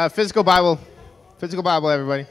Uh, physical Bible. Physical Bible, everybody.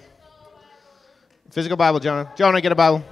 Physical Bible, Jonah. Jonah, get a Bible.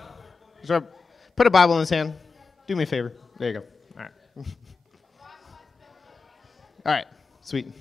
Put a Bible in his hand. Do me a favor. There you go. All right. All right. Sweet.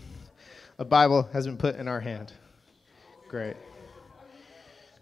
A Bible has been put in our hand. Great.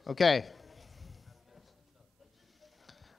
Okay.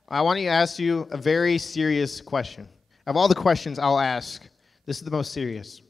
I want to ask you a very serious question. Of all the questions I'll ask, this is the most serious.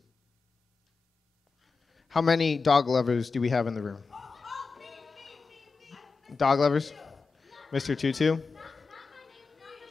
How many dog lovers do we have in the room? Dog lovers? Mr. Tutu?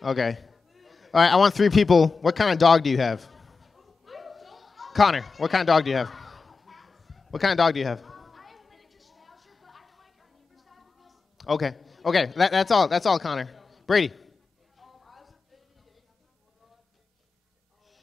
Okay. All right, I want three people. What kind of dog do you have? Connor, what kind of dog do you have? What kind of dog do you have? Okay. Okay, that, that's all. That's all, Connor. Brady.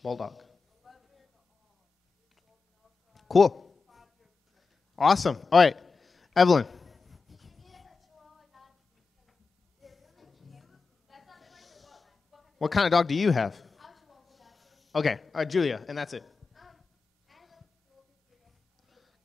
Bulldog. Cool. Awesome. All right. Evelyn. What kind of dog do you have? Okay. All right, Julia, and that's it.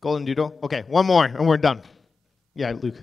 Golden Doodle? Okay, one more, and we're done. Yeah, Luke.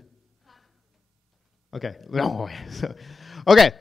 Okay. No. okay.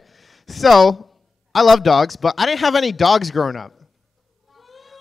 So, I love dogs, but I didn't have any dogs growing up.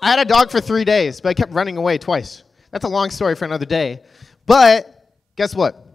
I had a dog for three days, but I kept running away twice. That's a long story for another day. But guess what?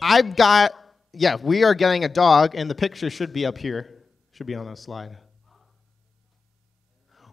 I've got, yeah, we are getting a dog, and the picture should be up here. Should be on that slide.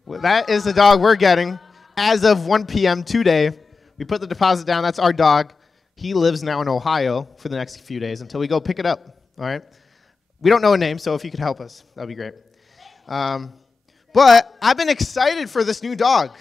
Well, that is the dog we're getting as of 1 p.m. today. We put the deposit down. That's our dog. He lives now in Ohio for the next few days until we go pick it up. All right? We don't know a name, so if you could help us, that would be great. Um, but I've been excited for this new dog,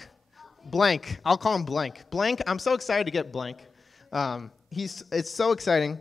Blank. I'll call him Blank. Blank, I'm so excited to get Blank. Um, he's, it's so exciting.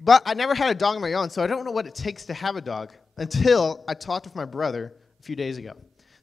But I never had a dog of my own, so I don't know what it takes to have a dog until I talked with my brother a few days ago.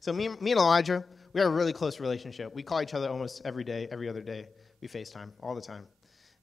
So me, me and Elijah, we have a really close relationship. We call each other almost every day, every other day. We FaceTime all the time.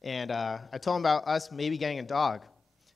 And uh, I told him about us maybe getting a dog.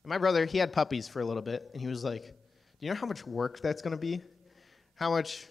And my brother, he had puppies for a little bit, and he was like, Do you know how much work that's going to be? How much,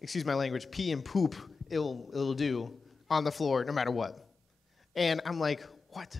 excuse my language, pee and poop it'll, it'll do on the floor no matter what? And I'm like, What?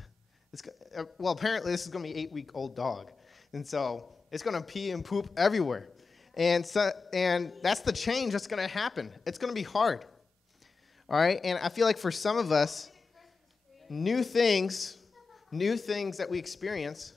It's, uh, well, apparently, this is going to be eight week old dog. And so it's going to pee and poop everywhere. And, so, and that's the change that's going to happen. It's going to be hard. All right? And I feel like for some of us, new things, new things that we experience,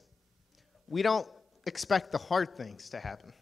we don't expect the hard things to happen,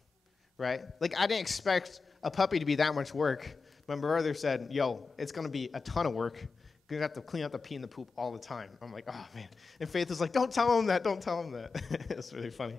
right? Like, I didn't expect a puppy to be that much work. My brother said, Yo, it's going to be a ton of work. You're going to have to clean up the pee and the poop all the time. I'm like, Oh, man. And Faith was like, Don't tell him that. Don't tell him that. it's really funny.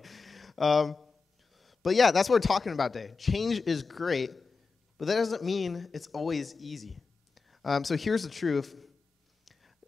Um, but yeah, that's what we're talking about today. Change is great, but that doesn't mean it's always easy. Um, so here's the truth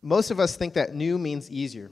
most of us think that new means easier.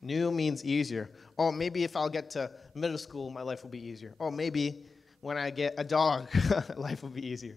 New means easier. Oh, maybe if I'll get to middle school, my life will be easier. Oh, maybe when I get a dog, life will be easier.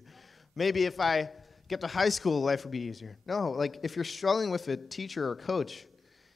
Maybe if I get to high school, life will be easier. No, like if you're struggling with a teacher or coach,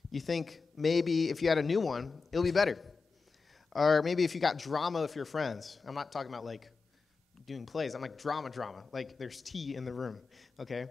you think maybe if you had a new one, it'll be better. Or maybe if you got drama with your friends. I'm not talking about like doing plays. I'm like drama, drama. Like there's tea in the room. Okay?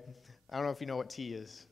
I don't know if you know what tea is.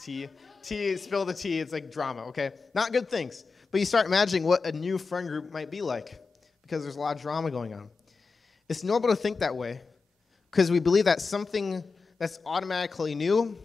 Tea. Tea, spill the tea. It's like drama, okay? Not good things. But you start imagining what a new friend group might be like because there's a lot of drama going on. It's normal to think that way because we believe that something that's automatically new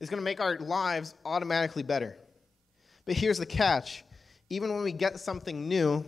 is going to make our lives automatically better. But here's the catch even when we get something new,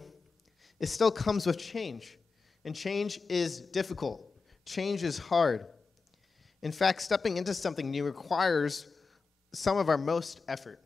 it still comes with change. And change is difficult, change is hard. In fact, stepping into something new requires some of our most effort.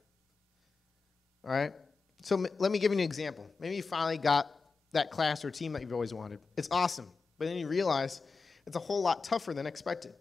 All right? So let me give you an example. Maybe you finally got that class or team that you've always wanted. It's awesome. But then you realize it's a whole lot tougher than expected.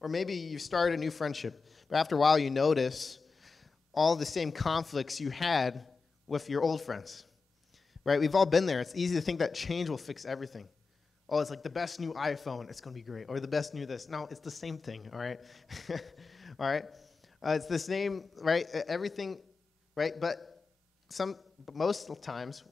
Or maybe you've started a new friendship, but after a while you notice all the same conflicts you had with your old friends. Right? We've all been there. It's easy to think that change will fix everything. Oh, it's like the best new iPhone, it's going to be great. Or the best new this. No, it's the same thing, all right? all right? Uh, it's the same, right? Everything, right? But some, but most times,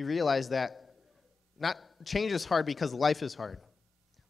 we realize that not change is hard because life is hard.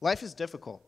Life is difficult.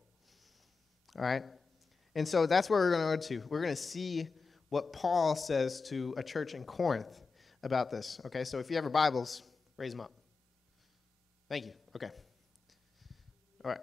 All right? And so that's where we're going to go to. We're going to see what Paul says to a church in Corinth about this. Okay, so if you have your Bibles, raise them up. Thank you. Okay. All right.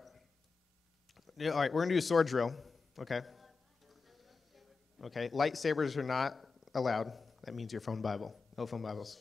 Yeah, all right, we're going to do a sword drill. Okay. Okay, lightsabers are not allowed. That means your phone Bible. No phone Bibles.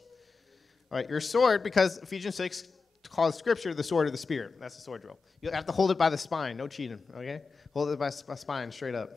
All right, your sword, because Ephesians 6 calls Scripture the sword of the Spirit. That's the sword drill. You have to hold it by the spine. No cheating, okay? Hold it by the spine, straight up.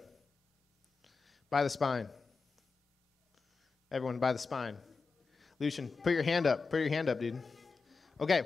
By the spine. Everyone, by the spine. Lucian, put your hand up. Put your hand up, dude. Okay.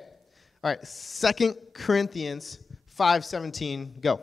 All right, Second Corinthians 5.17, go.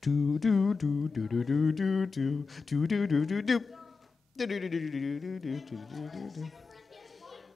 Do do do do do do do do do do do do do.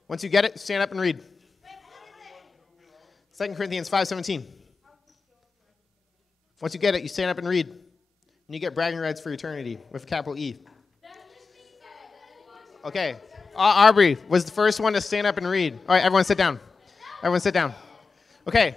Once you get it, stand up and read. 2 Corinthians 5:17. Once you get it, you stand up and read. And you get bragging rights for eternity with capital E. Okay. Uh, Aubrey was the first one to stand up and read. All right, everyone sit down. Everyone sit down. Okay.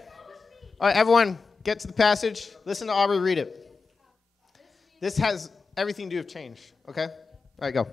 All right, everyone get to the passage. Listen to Aubrey read it. This has everything to do with change, okay? All right, go.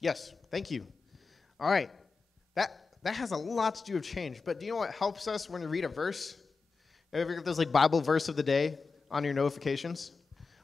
Yes, thank you. All right. That that has a lot to do with change. But do you know what helps us when we read a verse? Ever get those like Bible verse of the day on your notifications?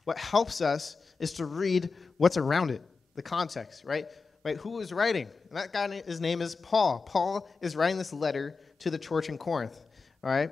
What helps us is to read what's around it, the context, right? Right? Who is writing? And that guy, his name is Paul. Paul is writing this letter to the church in Corinth. All right?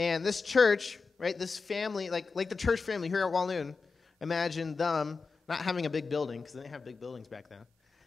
And this church, right, this family, like, like the church family here at Walloon, imagine them not having a big building, because they didn't have big buildings back then,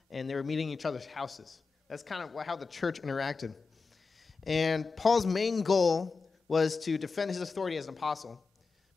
and they were meeting each other's houses. That's kind of how the church interacted. And Paul's main goal was to defend his authority as an apostle,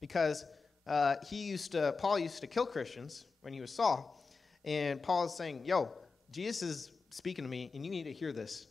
because uh, he used to, Paul used to kill Christians when he was Saul. And Paul is saying, Yo, Jesus is speaking to me, and you need to hear this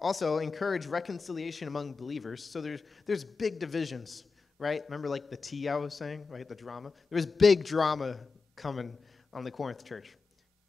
also encourage reconciliation among believers. So there's there's big divisions, right? Remember like the tea I was saying, right? The drama. There was big drama coming on the Corinth church.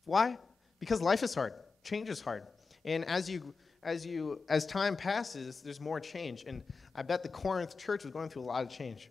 Why? Because life is hard. Change is hard. And as you as you as time passes, there's more change. And I bet the Corinth church was going through a lot of change.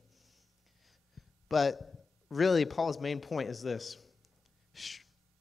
But really, Paul's main point is this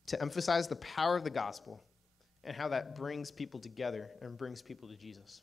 to emphasize the power of the gospel and how that brings people together and brings people to Jesus.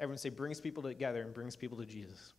Everyone say, brings people together and brings people to Jesus.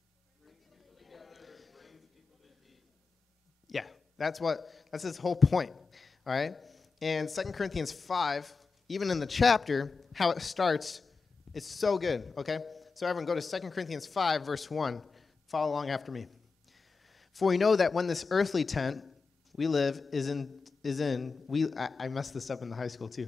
Yeah, that's what that's his whole point. All right? And Second Corinthians 5, even in the chapter, how it starts, it's so good, okay? So everyone go to Second Corinthians 5, verse 1. Follow along after me. For we know that when this earthly tent we live is in is in we I, I messed this up in the high school too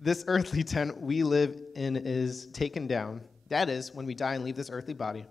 this earthly tent we live in is taken down, that is, when we die and leave this earthly body,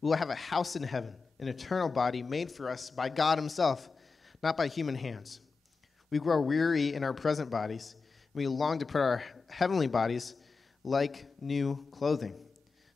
we will have a house in heaven, an eternal body made for us by God Himself, not by human hands. We grow weary in our present bodies, and we long to put our heavenly bodies like new clothing.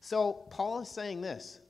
So, Paul is saying this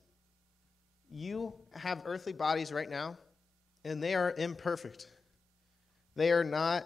You have earthly bodies right now, and they are imperfect. They are not,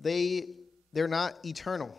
they they're not eternal.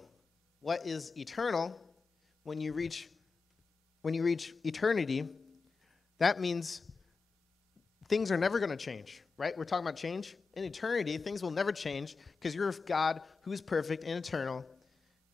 What is eternal when you reach when you reach eternity, that means things are never going to change, right? We're talking about change. In eternity, things will never change because you're God who is perfect and eternal,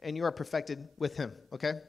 and you are perfected with Him, okay? And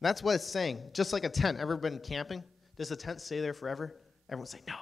that's what it's saying. Just like a tent. Ever been camping? Does the tent stay there forever? Everyone say, no.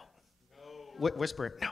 no. Wh- whisper it, no.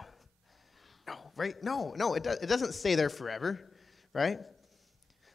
No, right? No, no, it, do- it doesn't stay there forever, right?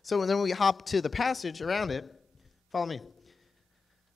So then we hop to the passage around it. Follow me.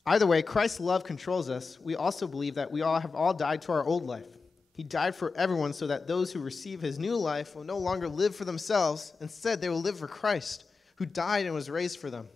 Either way, Christ's love controls us. We also believe that we all have all died to our old life. He died for everyone so that those who receive his new life will no longer live for themselves. Instead, they will live for Christ, who died and was raised for them.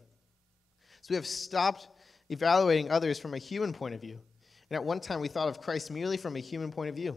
So we have stopped evaluating others from a human point of view. And at one time, we thought of Christ merely from a human point of view.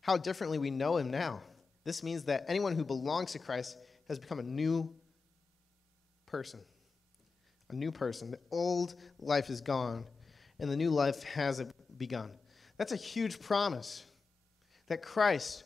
How differently we know him now. This means that anyone who belongs to Christ has become a new person, a new person. The old life is gone, and the new life has begun. That's a huge promise that Christ,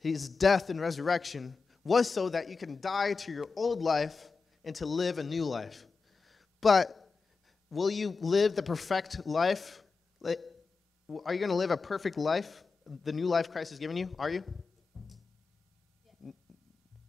his death and resurrection, was so that you can die to your old life and to live a new life. But will you live the perfect life? Are you going to live a perfect life? The new life Christ has given you? Are you?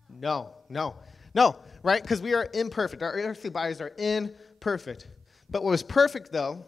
No, no, no, right? Because we are imperfect. Our earthly bodies are imperfect. But what was perfect, though,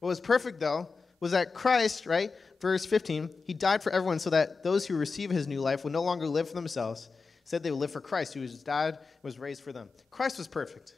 what was perfect, though, was that Christ, right? Verse 15, he died for everyone so that those who receive his new life would no longer live for themselves. Said they would live for Christ, who was died and was raised for them. Christ was perfect.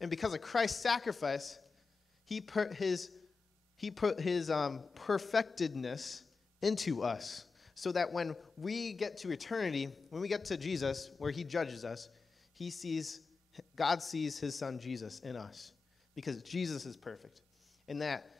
And because of Christ's sacrifice, he put his, he put his um, perfectedness into us so that when we get to eternity, when we get to Jesus, where he judges us, he sees, God sees his son Jesus in us because Jesus is perfect. And that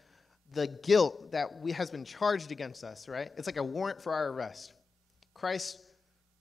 the guilt that we, has been charged against us, right? It's like a warrant for our arrest. Christ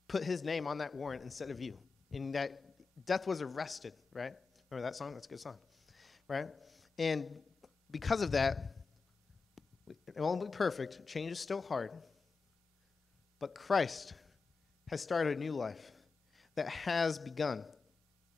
put his name on that warrant instead of you. And that death was arrested, right? Remember that song? That's a good song, right? And because of that, it won't be perfect. Change is still hard. But Christ has started a new life that has begun.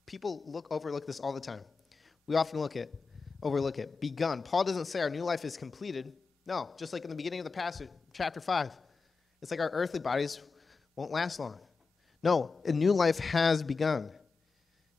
People look overlook this all the time. We often look at overlook it. Begun. Paul doesn't say our new life is completed. No, just like in the beginning of the passage, chapter 5. It's like our earthly bodies won't last long. No, a new life has begun.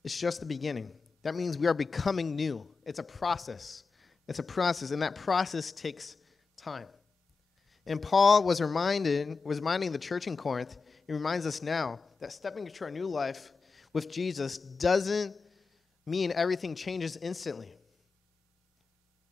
It's just the beginning. That means we are becoming new. It's a process. It's a process, and that process takes time. And Paul was reminded, was reminding the church in Corinth, he reminds us now that stepping into our new life with Jesus doesn't mean everything changes instantly.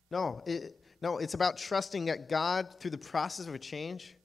No, it, no, it's about trusting that God, through the process of a change,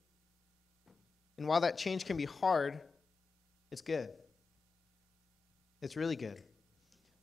and while that change can be hard, it's good. It's really good.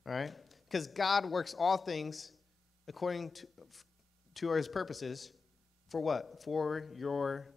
All right? Because God works all things according to, to his purposes for what? For your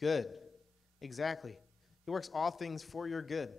good. Exactly. He works all things for your good,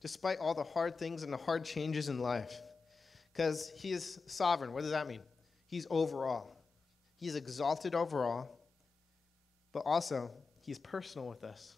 despite all the hard things and the hard changes in life. Because he is sovereign. What does that mean? He's overall. He's exalted overall, but also he's personal with us.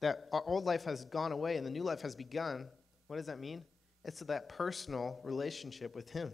That our old life has gone away and the new life has begun. What does that mean? It's that personal relationship with him.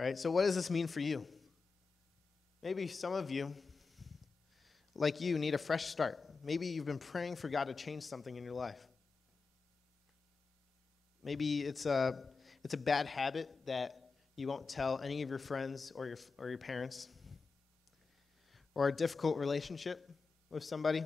Right? So, what does this mean for you? Maybe some of you, like you, need a fresh start. Maybe you've been praying for God to change something in your life. Maybe it's a it's a bad habit that you won't tell any of your friends or your, or your parents, or a difficult relationship with somebody,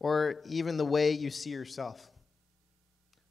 or even the way you see yourself.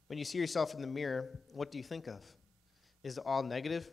When you see yourself in the mirror, what do you think of? Is it all negative?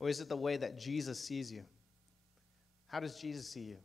Or is it the way that Jesus sees you? How does Jesus see you?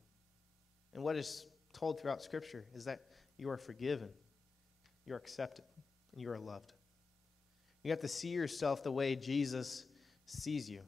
And what is told throughout Scripture is that you are forgiven, you are accepted, and you are loved. You have to see yourself the way Jesus sees you.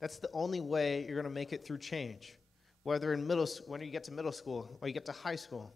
That's the only way you're going to make it through change. Whether in middle, when you get to middle school or you get to high school,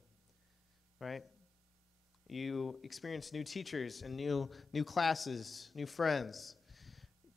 right? You experience new teachers and new new classes, new friends.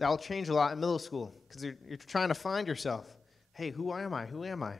That'll change a lot in middle school because you're, you're trying to find yourself. Hey, who am I? Who am I?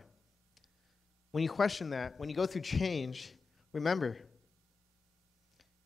When you question that, when you go through change, remember,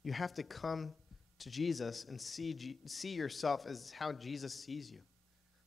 you have to come to Jesus and see, see yourself as how Jesus sees you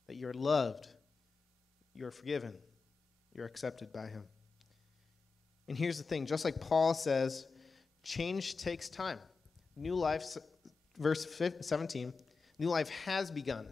that you're loved, you're forgiven, you're accepted by Him. And here's the thing just like Paul says, change takes time. New life, verse 17, new life has begun.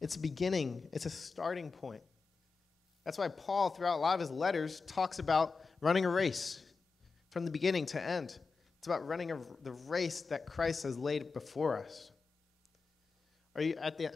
It's a beginning, it's a starting point. That's why Paul, throughout a lot of his letters, talks about running a race from the beginning to end. It's about running a, the race that Christ has laid before us. Are you at the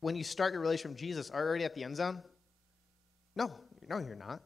when you start your relationship with Jesus, are you already at the end zone? No, no, you're not.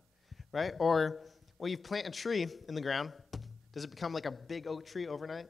Right? Or when you plant a tree in the ground, does it become like a big oak tree overnight?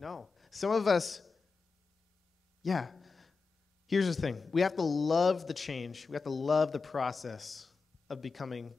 No. Some of us, yeah. Here's the thing. We have to love the change. We have to love the process of becoming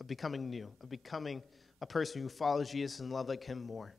of becoming new, of becoming a person who follows Jesus and love like him more.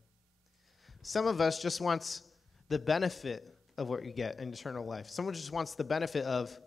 Some of us just wants the benefit of what you get in eternal life. Someone just wants the benefit of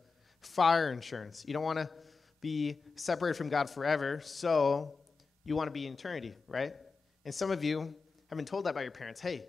fire insurance. You don't want to be separated from God forever, so you want to be in eternity, right? And some of you have been told that by your parents, hey,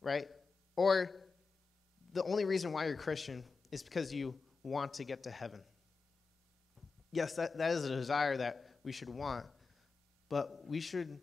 right? Or the only reason why you're Christian is because you want to get to heaven. Yes, that, that is a desire that we should want, but we should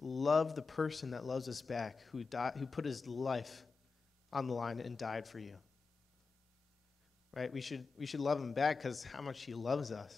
love the person that loves us back, who, died, who put his life on the line and died for you. Right? We should, we should love him back because how much he loves us.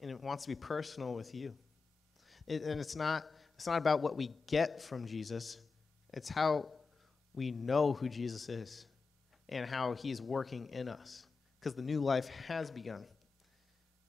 And it wants to be personal with you. It, and it's not, it's not about what we get from Jesus, it's how we know who Jesus is and how he's working in us. Because the new life has begun.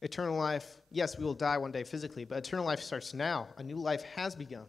Eternal life, yes, we will die one day physically, but eternal life starts now. A new life has begun.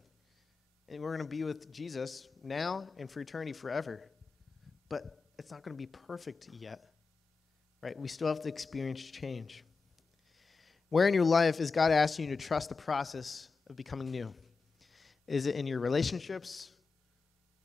And we're going to be with Jesus now and for eternity forever. But it's not going to be perfect yet, right? We still have to experience change. Where in your life is God asking you to trust the process of becoming new? Is it in your relationships,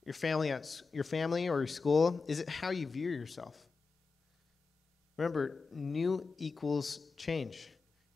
your family, at, your family or your school? Is it how you view yourself? Remember, new equals change,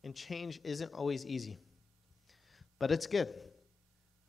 and change isn't always easy, but it's good.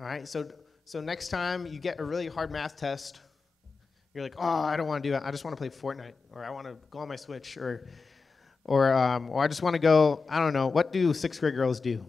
All right, so so next time you get a really hard math test, you're like, oh, I don't want to do it. I just want to play Fortnite, or I want to go on my Switch, or or um, or I just want to go. I don't know. What do sixth grade girls do?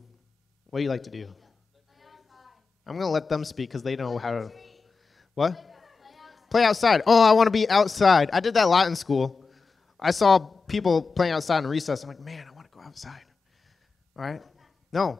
What do you like to do? I'm gonna let them speak because they know how to. What? Play outside. Oh, I want to be outside. I did that a lot in school. I saw people playing outside in recess. I'm like, man, I want to go outside. All right? No.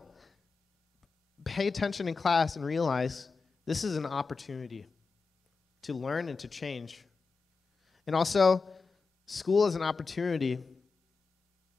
Pay attention in class and realize this is an opportunity to learn and to change. And also, school is an opportunity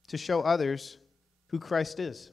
to show others who Christ is,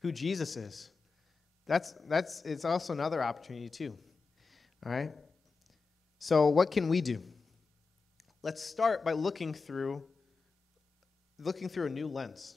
who Jesus is. That's, that's, it's also another opportunity, too. All right? So, what can we do? Let's start by looking through looking through a new lens.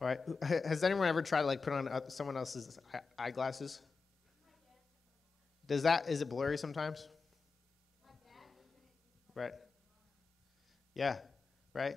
All right. Has anyone ever tried to like put on uh, someone else's eyeglasses? Does that is it blurry sometimes? Right. Yeah. Right.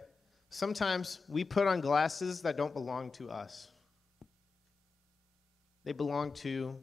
Sometimes we put on glasses that don't belong to us. They belong to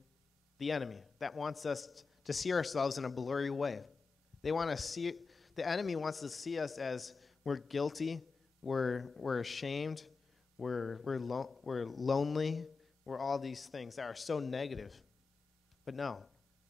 the enemy that wants us to see ourselves in a blurry way. They want to see, the enemy wants to see us as we're guilty, we're, we're ashamed, we're, we're, lo- we're lonely, we're all these things that are so negative. But no,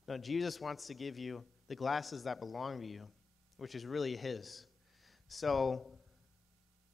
no, Jesus wants to give you the glasses that belong to you, which is really His. So,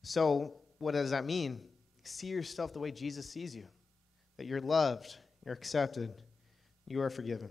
so what does that mean? See yourself the way Jesus sees you that you're loved, you're accepted, you are forgiven.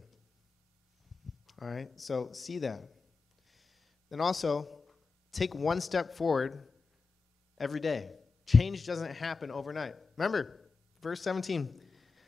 All right? So see that. Then also, take one step forward every day. Change doesn't happen overnight. Remember, verse 17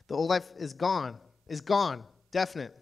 the old life is gone, is gone, definite.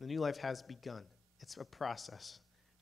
The new life has begun. It's a process.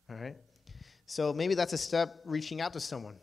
All right? So maybe that's a step reaching out to someone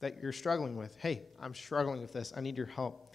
that you're struggling with. Hey, I'm struggling with this. I need your help.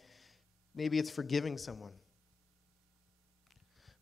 Maybe it's forgiving someone.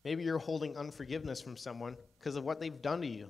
Maybe you're holding unforgiveness from someone because of what they've done to you.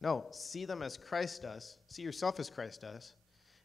No, see them as Christ does. See yourself as Christ does.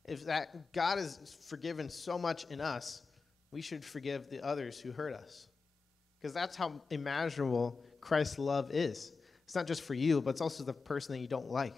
If that God has forgiven so much in us, we should forgive the others who hurt us. Because that's how imaginable Christ's love is. It's not just for you, but it's also the person that you don't like.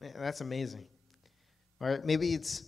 Man, that's amazing. All right, maybe it's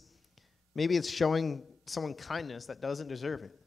maybe it's showing someone kindness that doesn't deserve it.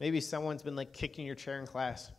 Maybe someone's been like kicking your chair in class,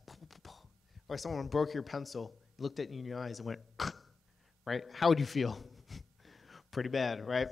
or someone broke your pencil, looked at you in your eyes and went, right? How would you feel? Pretty bad, right?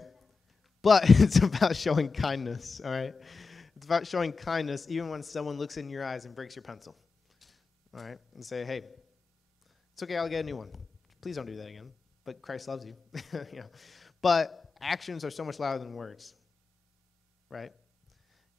But it's about showing kindness, all right? It's about showing kindness even when someone looks in your eyes and breaks your pencil, all right? And say, hey, it's okay, I'll get a new one. Please don't do that again. But Christ loves you. you know. But actions are so much louder than words, right?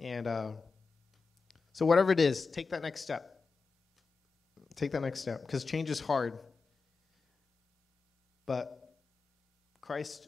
And uh, so, whatever it is, take that next step. Take that next step because change is hard. But Christ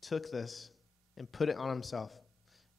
took this and put it on himself,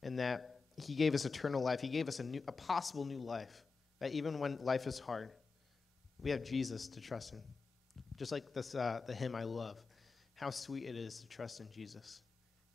and that he gave us eternal life. He gave us a, new, a possible new life. That even when life is hard, we have Jesus to trust in. Just like this, uh, the hymn I love. How sweet it is to trust in Jesus.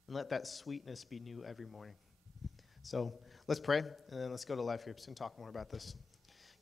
And let that sweetness be new every morning. So Let's pray, and then let's go to life groups and talk more about this.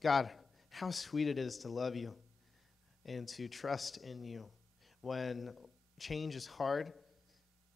God, how sweet it is to love you and to trust in you. When change is hard,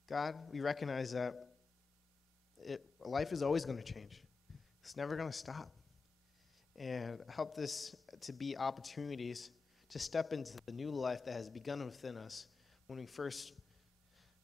God, we recognize that it, life is always going to change. It's never going to stop. And help this to be opportunities to step into the new life that has begun within us when we first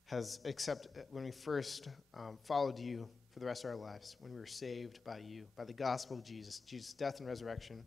has accept when we first um, followed you for the rest of our lives, when we were saved by you, by the gospel of Jesus, Jesus' death and resurrection,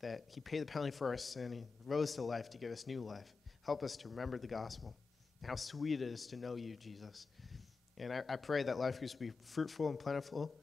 that he paid the penalty for our sin, he rose to life to give us new life. Help us to remember the gospel, and how sweet it is to know you, Jesus. And I, I pray that life will be fruitful and plentiful,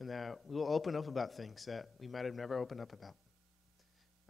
and that we will open up about things that we might have never opened up about.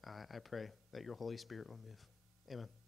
I pray that your Holy Spirit will move. Amen.